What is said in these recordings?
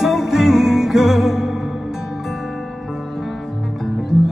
something, girl?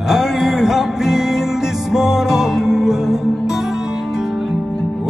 Are you happy in this modern?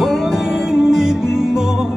Or you need more?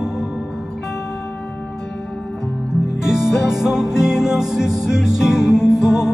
Is there something else you're searching for?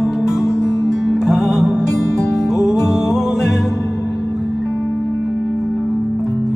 Ah, oh, I'm falling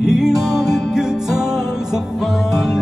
In all the good times I find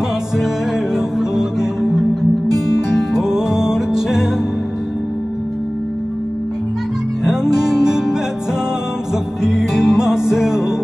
I fear myself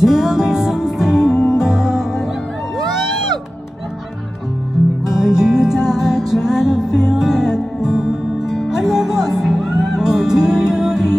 Tell me something, boy Are you tired trying to feel that boy? I know, nervous? Or do you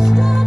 Let's.